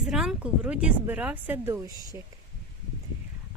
Зранку вроді збирався дощик.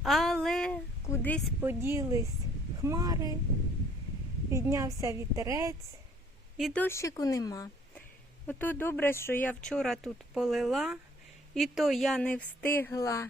Але кудись поділись хмари, піднявся вітерець і дощику нема. Ото добре, що я вчора тут полила, і то я не встигла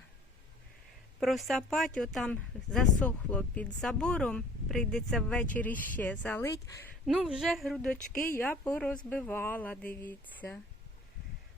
просапати, отам засохло під забором, прийдеться ввечері ще залить. Ну, вже грудочки я порозбивала, дивіться.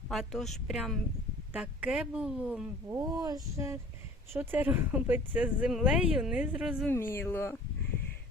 А то ж прям таке було, боже, що це робиться з землею, не зрозуміло.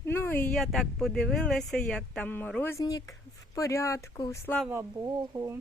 Ну і я так подивилася, як там морозник в порядку, слава Богу.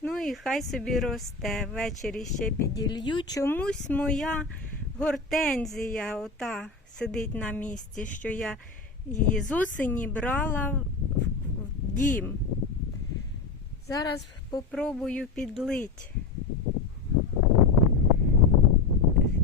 Ну і хай собі росте. Ввечері ще піділью. Чомусь моя гортензія ота сидить на місці, що я її з осені брала в дім. Зараз попробую підлить.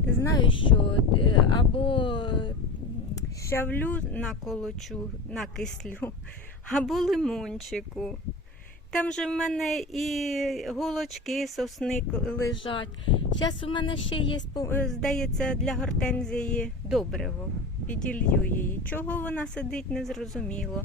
Не знаю що, е, або щавлю наколочу, накислю, або лимончику. Там же в мене і голочки сосни лежать. Зараз у мене ще є, е, здається, для гортензії добриво. Піділью її. Чого вона сидить, не зрозуміло.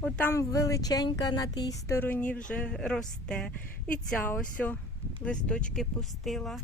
Отам величенька на тій стороні вже росте. І ця ось о, листочки пустила.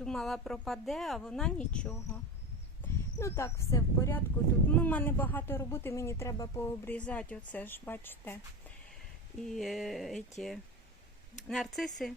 Думала, пропаде, а вона нічого. Ну так, все в порядку. Тут ну, в мене багато роботи, мені треба пообрізати оце ж, бачите. І е, ті нарциси.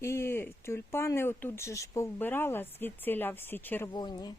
І тюльпани отут же ж повбирала звідсиля всі червоні.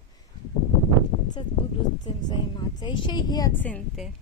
Це буду цим займатися. І ще й гіацинти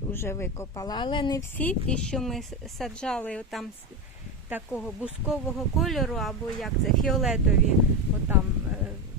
вже викопала, але не всі ті, що ми саджали отам з такого бускового кольору, або як це, фіолетові, отам,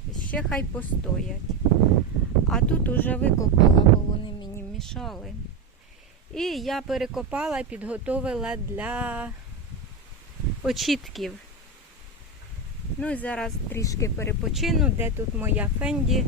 е, ще хай постоять. А тут уже викопала, бо вони мені мішали. І я перекопала підготовила для очітків. Ну і зараз трішки перепочину, де тут моя Фенді.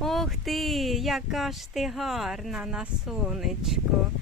Ох ти, яка ж ти гарна на сонечко.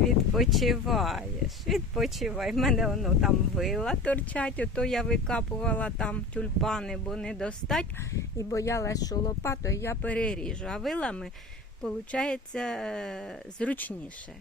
Відпочиваєш, відпочивай. В мене воно там вила торчать, ото я викапувала там тюльпани, бо не достать, і боялась, що лопатою я переріжу. А вилами виходить зручніше.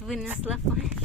Винесла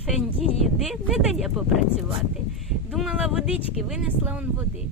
Фенді їди, не дає попрацювати. Думала водички, винесла он води.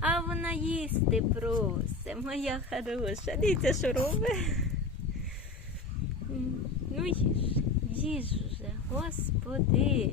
А вона їсти просить, моя хороша. Дивіться, що робить. Ну їж, їж уже, господи.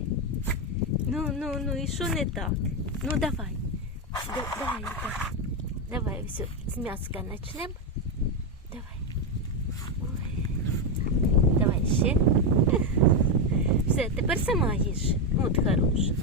Ну, ну, ну, і що не так? Ну давай. Да- Давай, так. Давай, все, з м'яска почнемо. Давай. Ой. Давай ще. Все, тепер сама їж. От хороша.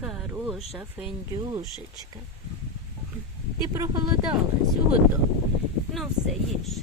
Хороша фендюшечка. Ти проголодалась, ото. Ну все, їж.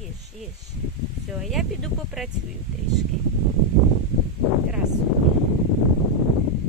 Їж, їж. Все, я піду попрацюю трішки. Красуня.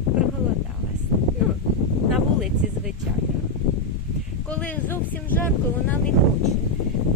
Проголодалась. Ну, на вулиці, звичайно. Коли зовсім жарко, вона не хоче.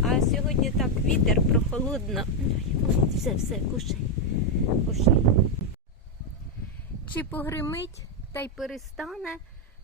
А сьогодні так вітер прохолодно. Ой, все, все, кушай. Кушай. Чи погримить та й перестане,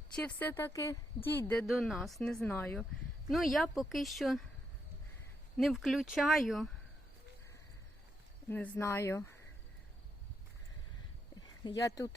чи все-таки дійде до нас, не знаю. Ну, я поки що не включаю. Не знаю. Я тут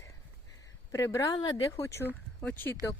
прибрала, де хочу очіток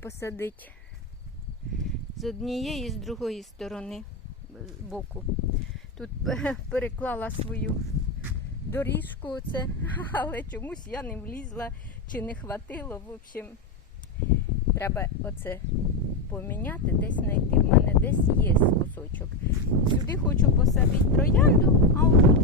посадити. З однієї з другої сторони боку. Тут переклала свою доріжку, оце, але чомусь я не влізла чи не хватило. В общем, треба оце поміняти, десь знайти. В мене десь є кусочок. Сюди хочу посадити троянду, а отут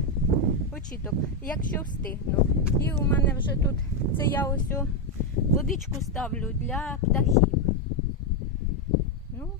очіток, якщо встигну. І у мене вже тут, це я ось водичку ставлю для птахів. Ну,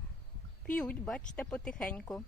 п'ють, бачите, потихеньку.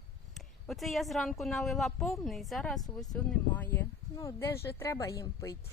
Оце я зранку налила повний, зараз ось немає. Ну, де ж треба їм пити.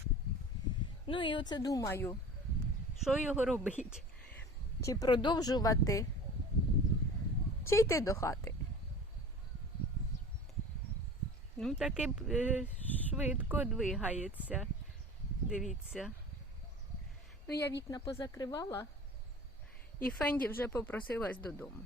Ну і оце думаю, що його робити? Чи продовжувати, чи йти до хати. Ну, таки е, швидко двигається. Дивіться. Ну, я вікна позакривала, і Фенді вже попросилась додому.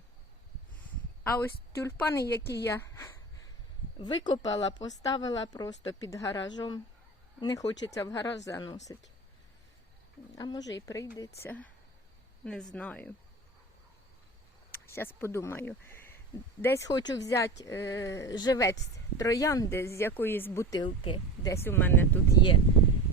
А ось тюльпани, які я викопала, поставила просто під гаражом. Не хочеться в гараж заносити. А може і прийдеться. Не знаю. Зараз подумаю. Десь хочу взяти е, живець троянди з якоїсь бутилки. Десь у мене тут є.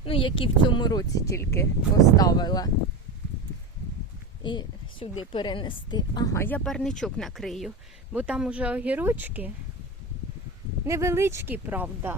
Ну, які в цьому році тільки поставила. І сюди перенести. Ага, я парничок накрию, бо там уже огірочки. Невеличкі, правда.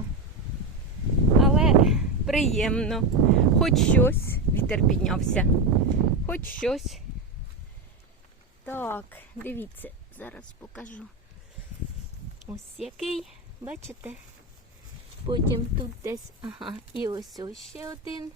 Але приємно. Хоч щось. Вітер піднявся. Хоч щось. Так, дивіться, зараз покажу. Ось який, бачите? Потім тут десь, ага, і ось ось ще один.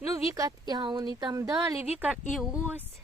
Ну, Віка, а он і там далі, Віка і ось.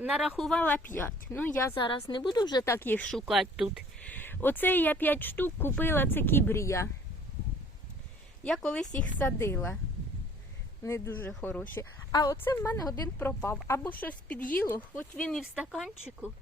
Нарахувала 5. Ну, я зараз не буду вже так їх шукати тут. Оце я 5 штук купила, це кібрія. Я колись їх садила. Не дуже хороші. А оце в мене один пропав. Або щось під'їло, хоч він і в стаканчику.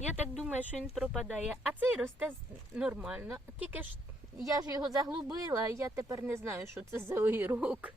Я так думаю, що він пропадає. А цей росте нормально. Тільки ж я ж його заглубила, а я тепер не знаю, що це за огірок.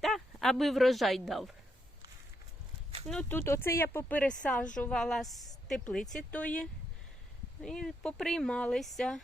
Та, аби врожай дав. Ну тут оце я попересаджувала з теплиці тої і поприймалися.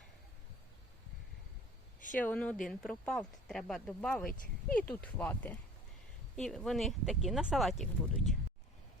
Ще он один пропав, треба додати. І тут хватить. І вони такі на салатик будуть.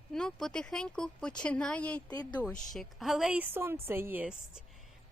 Ну, потихеньку починає йти дощик, але і сонце є.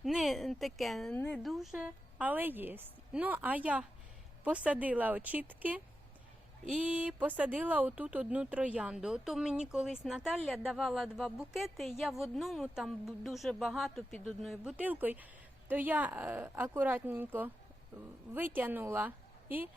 Не таке не дуже, але є. Ну, а я посадила очітки і посадила отут одну троянду. Ото мені колись Наталя давала два букети, я в одному там дуже багато під одною бутилкою, то я е, акуратненько витягнула і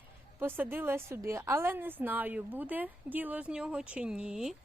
посадила сюди. Але не знаю, буде діло з нього чи ні.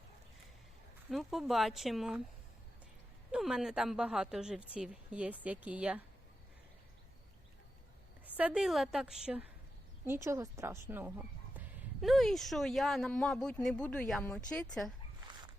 Ну, побачимо. Ну, в мене там багато живців є, які я садила, так що нічого страшного. Ну і що, я, мабуть, не буду я мочитися.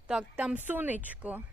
Так, там сонечко.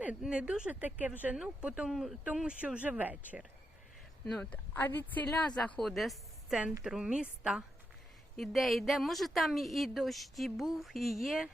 Не, не дуже таке вже, ну, по тому, що вже вечір. Ну, а від ціля заходить з центру міста. Іде, іде. Може там і, дощ і був, і є.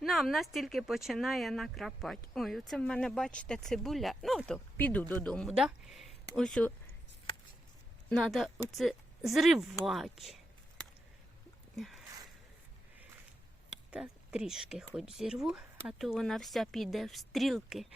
Ну, а в нас тільки починає накрапати. Ой, оце в мене, бачите, цибуля. Ну, то піду додому, да? Ось треба оце зривати. Та трішки хоч зірву, а то вона вся піде в стрілки.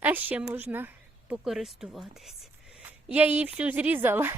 А ще можна покористуватись. Я її всю зрізала,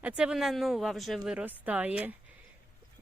а це вона нова вже виростає,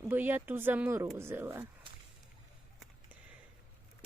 бо я ту заморозила.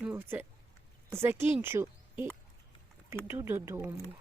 Ну, це закінчу і піду додому.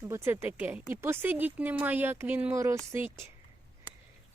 Бо це таке. І посидіть нема, як він моросить.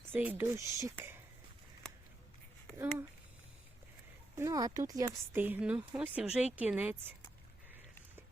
Цей дощик. О. Ну, а тут я встигну. Ось і вже й кінець.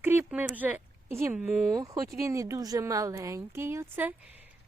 Кріп ми вже їмо, хоч він і дуже маленький, оце,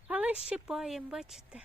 але щипаємо, бачите?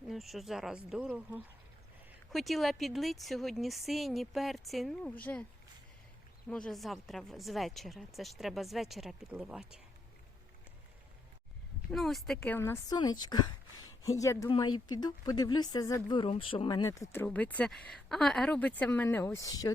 Ну що зараз дорого. Хотіла підлити сьогодні сині, перці, ну вже, може, завтра з вечора. Це ж треба з вечора підливати. Ну, ось таке у нас сонечко. Я думаю, піду, подивлюся за двором, що в мене тут робиться. А, робиться в мене ось що.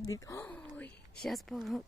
Ой, зараз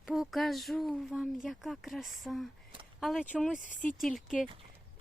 покажу вам, яка краса. Але чомусь всі тільки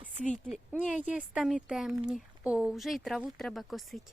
світлі. Ні, є там і темні. О, вже і траву треба косити.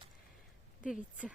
Дивіться.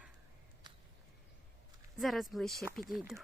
Зараз ближче підійду.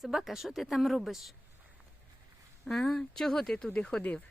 Собака, що ти там робиш? А, чого ти туди ходив?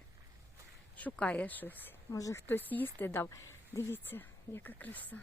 Шукає щось. Може хтось їсти дав. Дивіться, яка краса.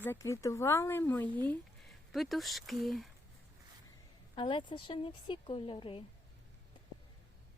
Заквітували мої петушки. Але це ще не всі кольори.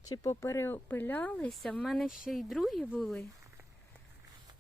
Чи попереопилялися? В мене ще й другі були.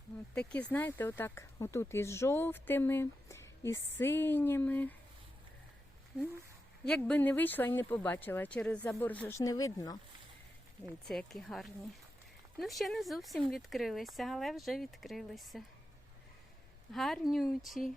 От такі, знаєте, отак, отут із жовтими, із синіми. Ну, якби не вийшла і не побачила, через забор ж не видно. Дивіться, які гарні. Ну, ще не зовсім відкрилися, але вже відкрилися. Гарнючі.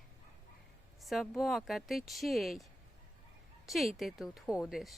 Собака, ти чий? Чий ти тут ходиш?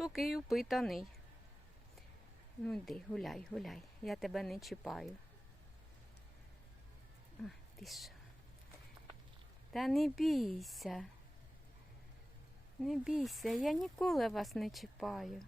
Такий упитаний. Ну йди, гуляй, гуляй. Я тебе не чіпаю. А, пішов. Та не бійся. Не бійся, я ніколи вас не чіпаю.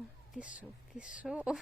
О, пішов, пішов.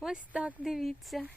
Ось так дивіться,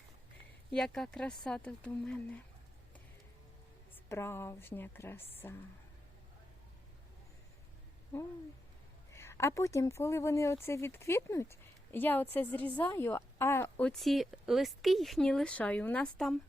яка краса тут у мене. Справжня краса. А потім, коли вони оце відквітнуть, я оце зрізаю, а оці листки їхні лишаю. У нас там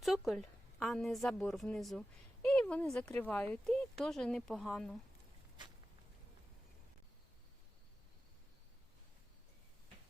цоколь, а не забор внизу. І вони закривають. І теж непогано.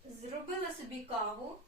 Зробила собі каву,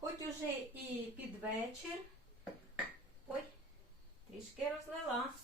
хоч уже і під вечір. Ой, трішки розлила.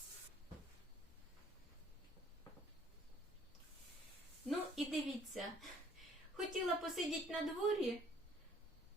Ну і дивіться, хотіла посидіти на дворі,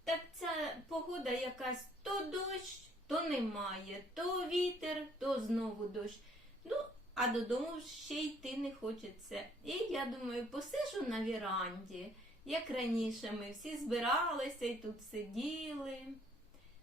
так ця погода якась то дощ, то немає, то вітер, то знову дощ. Ну, а додому ще йти не хочеться. І я думаю, посижу на віранді, як раніше ми всі збиралися і тут сиділи.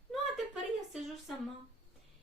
Ну, а тепер я сижу сама.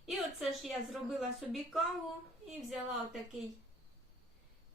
І оце ж я зробила собі каву і взяла отакий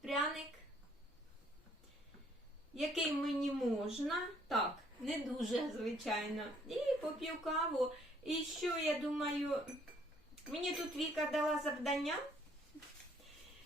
пряник який мені можна, так, не дуже, звичайно. І поп'ю каву. І що я думаю, мені тут Віка дала завдання.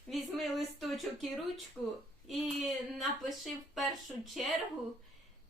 Візьми листочок і ручку і напиши в першу чергу,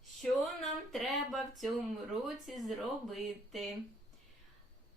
що нам треба в цьому році зробити.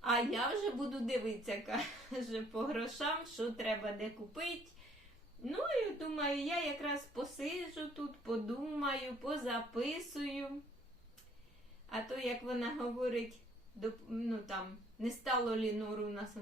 А я вже буду дивитися, каже, по грошам, що треба де купити. Ну і думаю, я якраз посиджу тут, подумаю, позаписую. А то, як вона говорить, ну там, не стало Лінору у нас.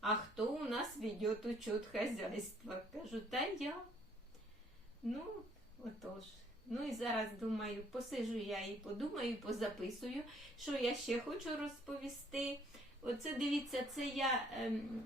А хто у нас ведет учет хазяйства? Кажу, та я. Ну, отож. Ну і зараз думаю, посижу я і подумаю, позаписую, що я ще хочу розповісти. Оце дивіться, це я ем,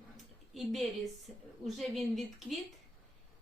Іберіс, уже він відквіт.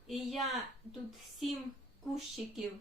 І я тут сім кущиків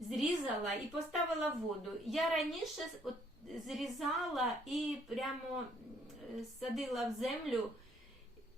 зрізала і поставила воду. Я раніше от зрізала і прямо садила в землю,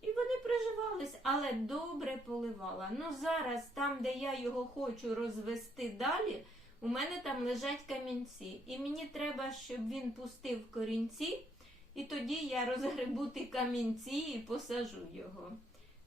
і вони приживались, але добре поливала. Ну зараз, там, де я його хочу розвести далі, у мене там лежать камінці. І мені треба, щоб він пустив корінці, і тоді я розгребу ті камінці і посажу його.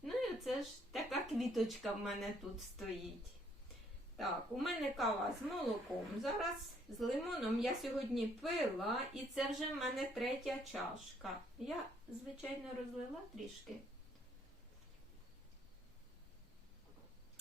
Ну і це ж така квіточка в мене тут стоїть. Так, у мене кава з молоком. Зараз з лимоном я сьогодні пила, і це вже в мене третя чашка. Я, звичайно, розлила трішки.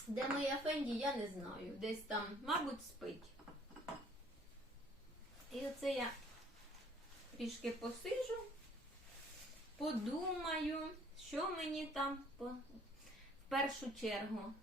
Де моя Фенді, я не знаю. Десь там, мабуть, спить. І оце я трішки посижу, подумаю, що мені там по... в першу чергу.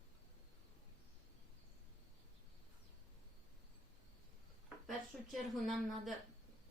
В першу чергу нам треба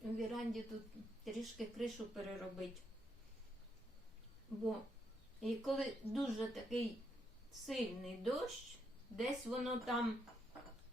в віранді тут трішки кришу переробити. Бо і коли дуже такий сильний дощ, десь воно там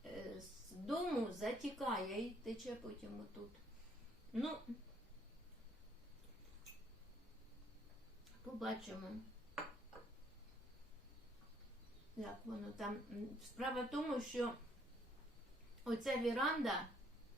е, з дому затікає і тече потім отут. Ну, побачимо. Як воно там. Справа в тому, що оця віранда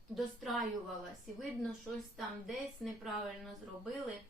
достраювалась і видно, щось там десь неправильно зробили.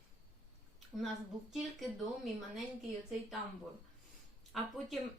У нас був тільки дом і маленький оцей тамбур. А потім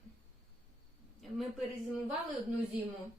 ми перезимували одну зиму.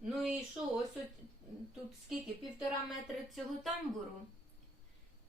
Ну і що, ось тут скільки? Півтора метри цього тамбуру.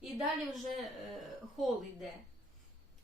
І далі вже е, хол йде.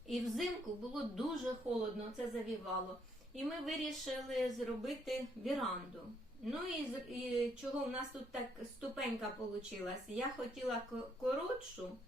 І взимку було дуже холодно, це завівало. І ми вирішили зробити віранду. Ну і, і чого в нас тут так ступенька вийшла? Я хотіла коротшу,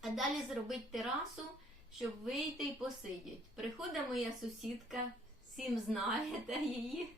а далі зробити терасу, щоб вийти і посидіти. Приходить моя сусідка всім знаєте її.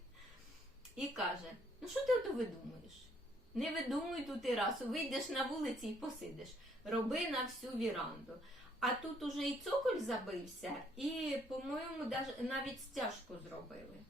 І каже: ну що ти ото видумуєш? Не видумуй тут і раз, вийдеш на вулиці і посидиш. Роби на всю віранду. А тут уже і цоколь забився, і, по-моєму, навіть стяжку зробили.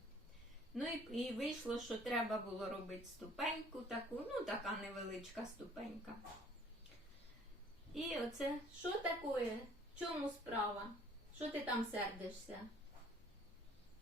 Ну і, і вийшло, що треба було робити ступеньку таку, ну така невеличка ступенька. І оце, що таке? Чому справа? Що ти там сердишся?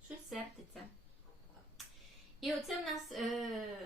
Щось сердиться. І оце в нас, е,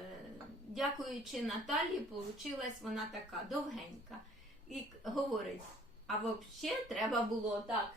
дякуючи Наталі, получилась вона така довгенька. І говорить, а взагалі треба було так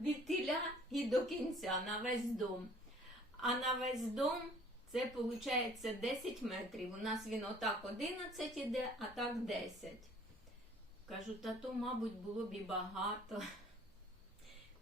від тіля і до кінця на весь дом. А на весь дом це виходить 10 метрів. У нас він отак 11 іде, а так 10. Кажу, та то, мабуть, було б і багато.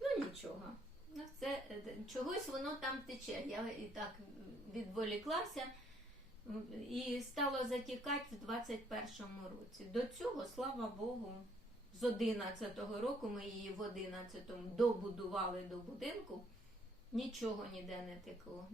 Ну нічого. Ну, це, е, чогось воно там тече. Я і так відволіклася і стало затікати в 21-му році. До цього, слава Богу, з 11-го року ми її в 11-му добудували до будинку. Нічого ніде не текло.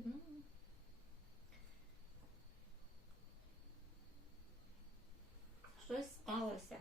Щось сталося.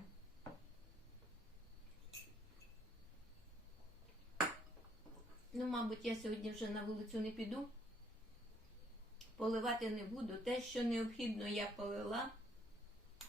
Ну, мабуть, я сьогодні вже на вулицю не піду. Поливати не буду. Те, що необхідно, я полила.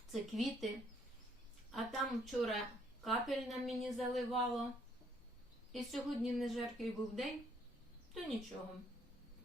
Це квіти. А там вчора капельна мені заливало. І сьогодні не жаркий був день, то нічого.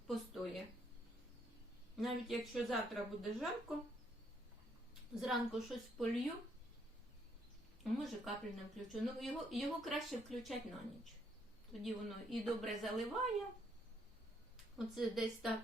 Постоє. Навіть якщо завтра буде жарко, зранку щось полью, може капельне включу. Ну, його, його краще включати на ніч. Тоді воно і добре заливає. Оце десь так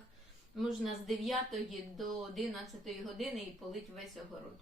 можна з 9 до 11 години і полить весь огород.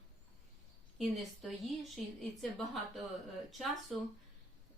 І не стоїш, і, і це багато е, часу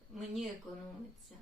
мені економиться.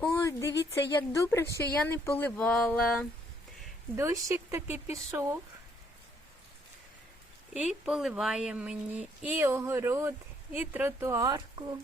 Ой, дивіться, як добре, що я не поливала. Дощик таки пішов. І поливає мені і огород, і тротуарку,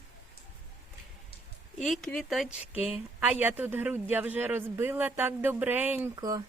і квіточки. А я тут груддя вже розбила так добренько.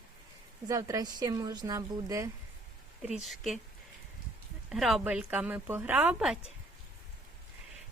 Завтра ще можна буде трішки грабельками пограбать.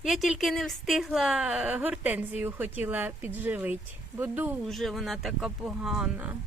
Я тільки не встигла е, гортензію хотіла підживити, бо дуже вона така погана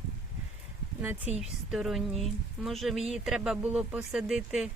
на цій стороні. Може, її треба було посадити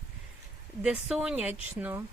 де сонячно.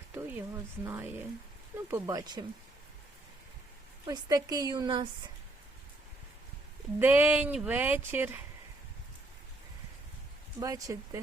Хто його знає? Ну, побачимо. Ось такий у нас день, вечір. Бачите?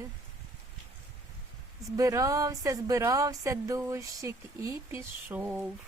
Збирався, збирався дощик і пішов.